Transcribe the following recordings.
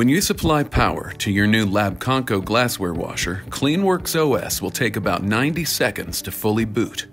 When you supply power to your new Labconco glassware washer, CleanWorks OS will take about 90 seconds to fully boot.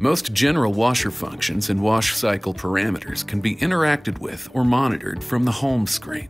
Most general washer functions and wash cycle parameters can be interacted with or monitored from the home screen.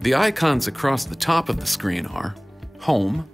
The icons across the top of the screen are Home,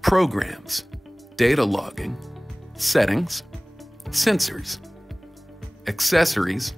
Programs, Data Logging, Settings, Sensors, Accessories,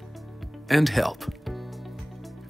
and Help.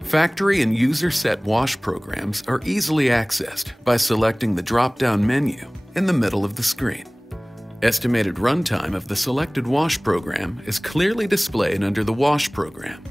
Factory and user set wash programs are easily accessed by selecting the drop down menu in the middle of the screen. Estimated runtime of the selected wash program is clearly displayed under the wash program.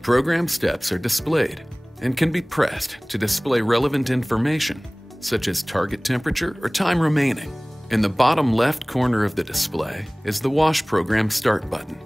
Program steps are displayed and can be pressed to display relevant information, such as target temperature or time remaining. In the bottom left corner of the display is the Wash Program Start button.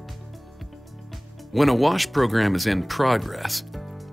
When a wash program is in progress,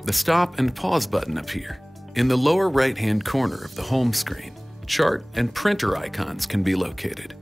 the stop and pause button appear. In the lower right-hand corner of the home screen, chart and printer icons can be located.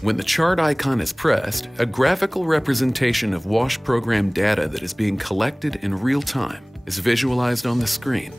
When the chart icon is pressed, a graphical representation of wash program data that is being collected in real time is visualized on the screen.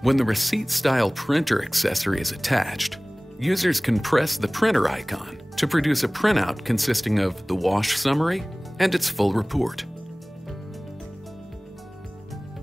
When the receipt-style printer accessory is attached, users can press the printer icon to produce a printout consisting of the wash summary and its full report.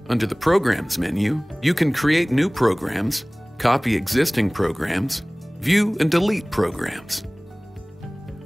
Under the Programs menu, you can create new programs, copy existing programs, view and delete programs.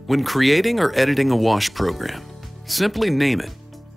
When creating or editing a wash program, simply name it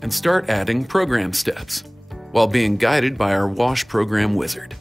and start adding program steps while being guided by our wash program wizard.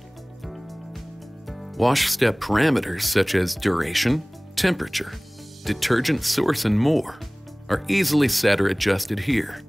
Wash step parameters such as duration, temperature, detergent source, and more are easily set or adjusted here.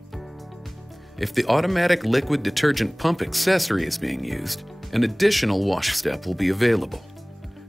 If the automatic liquid detergent pump accessory is being used, an additional wash step will be available.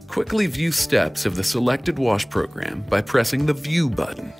Quickly view steps of the selected wash program by pressing the View button.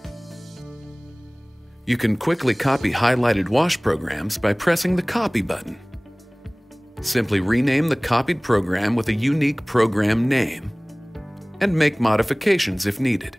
You can quickly copy highlighted wash programs by pressing the Copy button. Simply rename the copied program with a unique program name and make modifications if needed.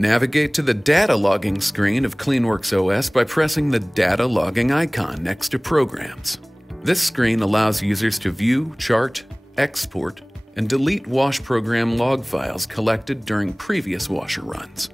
Navigate to the data logging screen of CleanWorks OS by pressing the data logging icon next to Programs. This screen allows users to view, chart, export, and delete wash program log files collected during previous washer runs.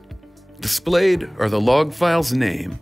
Displayed are the log file's name,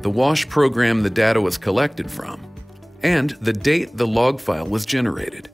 the wash program the data was collected from, and the date the log file was generated.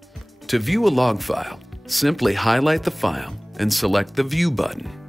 To view a log file, simply highlight the file and select the View button.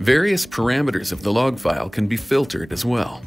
Various parameters of the log file can be filtered as well.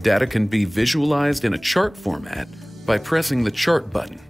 Data can be visualized in a chart format by pressing the Chart button.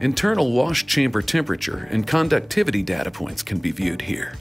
Internal wash chamber temperature and conductivity data points can be viewed here.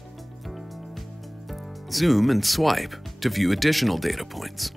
Zoom and swipe to view additional data points.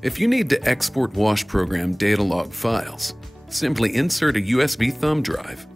If you need to export wash program data log files, Simply insert a USB thumb drive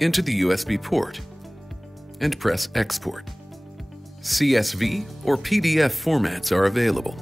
into the USB port and press Export. CSV or PDF formats are available.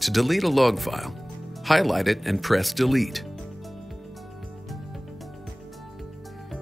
To delete a log file, highlight it and press Delete.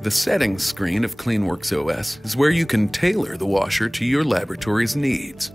The Settings screen of CleanWorks OS is where you can tailor the washer to your laboratory's needs.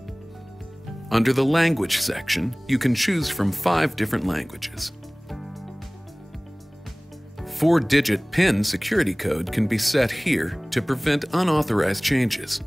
Under the Language section, you can choose from five different languages. Four-digit PIN security code can be set here to prevent unauthorized changes.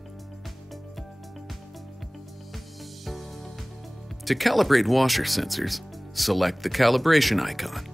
To calibrate washer sensors, select the calibration icon.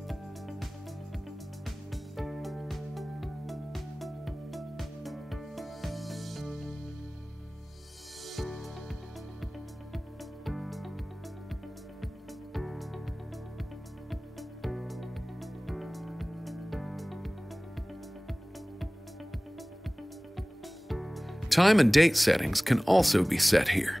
Time and date settings can also be set here.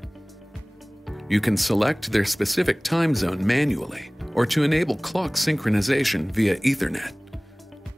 You can select their specific time zone manually or to enable clock synchronization via Ethernet.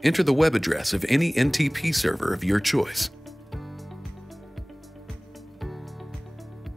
Enter the web address of any NTP server of your choice.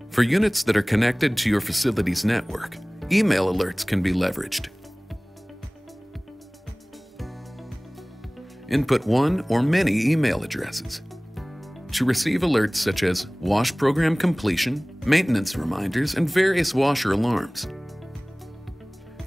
For units that are connected to your facility's network, email alerts can be leveraged. Input one or many email addresses to receive alerts such as wash program completion, maintenance reminders, and various washer alarms.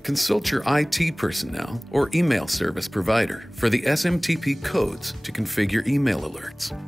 Consult your IT personnel or email service provider for the SMTP codes to configure email alerts.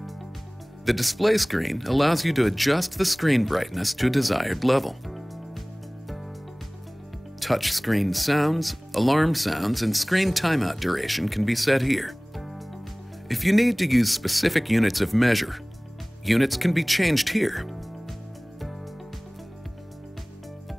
The display screen allows you to adjust the screen brightness to a desired level. Touch screen sounds, alarm sounds, and screen timeout duration can be set here. If you need to use specific units of measure, units can be changed here.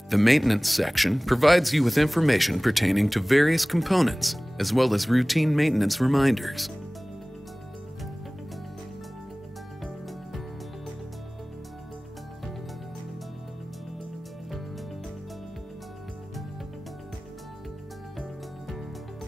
The maintenance section provides you with information pertaining to various components, as well as routine maintenance reminders.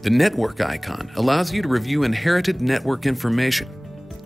The network icon allows you to review inherited network information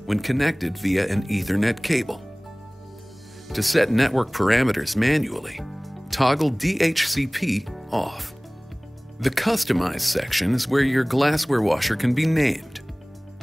when connected via an Ethernet cable. To set network parameters manually, toggle DHCP off. The Customize section is where your glassware washer can be named.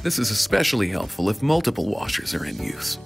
This is especially helpful if multiple washers are in use.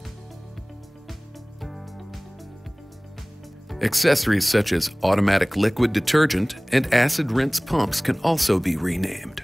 Accessories such as automatic liquid detergent and acid rinse pumps can also be renamed.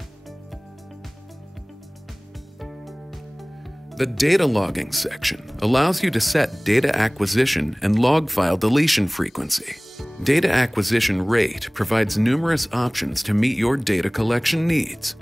The Data Logging section allows you to set data acquisition and log file deletion frequency. Data acquisition rate provides numerous options to meet your data collection needs.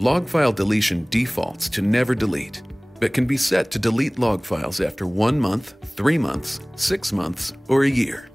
Log file deletion defaults to never delete, but can be set to delete log files after one month, three months, six months, or a year.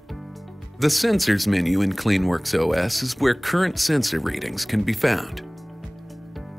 The Sensors menu in CleanWorks OS is where current sensor readings can be found.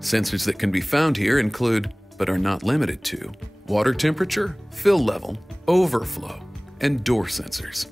Sensors that can be found here include, but are not limited to, water temperature, fill level, overflow, and door sensors.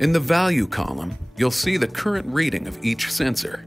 In the Value column, you'll see the current reading of each sensor.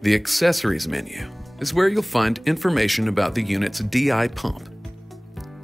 The Accessories menu is where you'll find information about the unit's DI pump,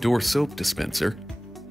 door soap dispenser,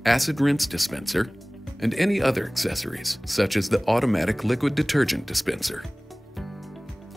acid rinse dispenser, and any other accessories, such as the automatic liquid detergent dispenser.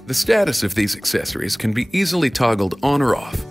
The status of these accessories can be easily toggled on or off.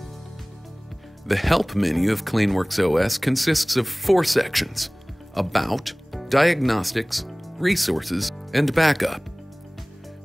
The Help menu of CleanWorks OS consists of four sections About, Diagnostics, Resources, and Backup.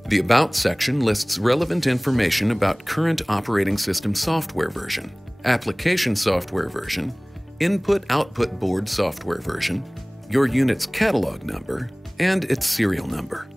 The About section lists relevant information about current operating system software version, application software version, input-output board software version, your unit's catalog number, and its serial number.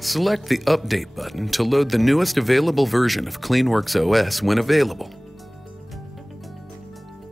Select the Update button to load the newest available version of CleanWorks OS when available.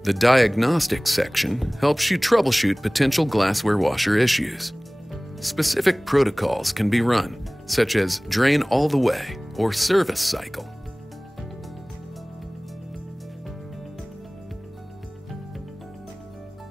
The Diagnostics section helps you troubleshoot potential glassware washer issues. Specific protocols can be run such as drain all the way or service cycle.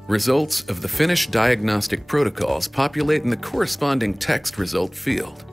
Results of the finished diagnostic protocols populate in the corresponding text result field.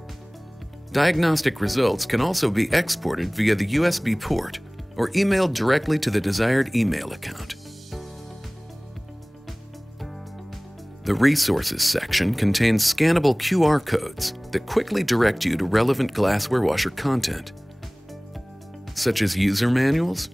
Diagnostic results can also be exported via the USB port or emailed directly to the desired email account. The Resources section contains scannable QR codes that quickly direct you to relevant glassware washer content, such as user manuals,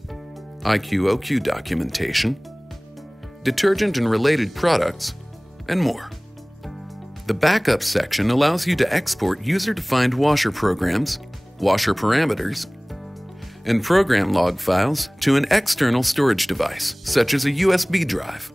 IQOQ documentation, detergent and related products, and more. The Backup section allows you to export user-defined washer programs, washer parameters, and program log files to an external storage device, such as a USB drive.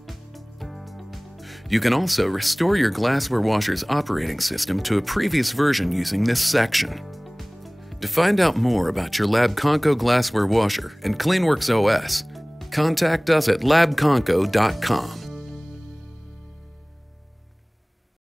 You can also restore your glassware washer's operating system to a previous version using this section. To find out more about your Labconco glassware washer and CleanWorks OS, contact us at labconco.com.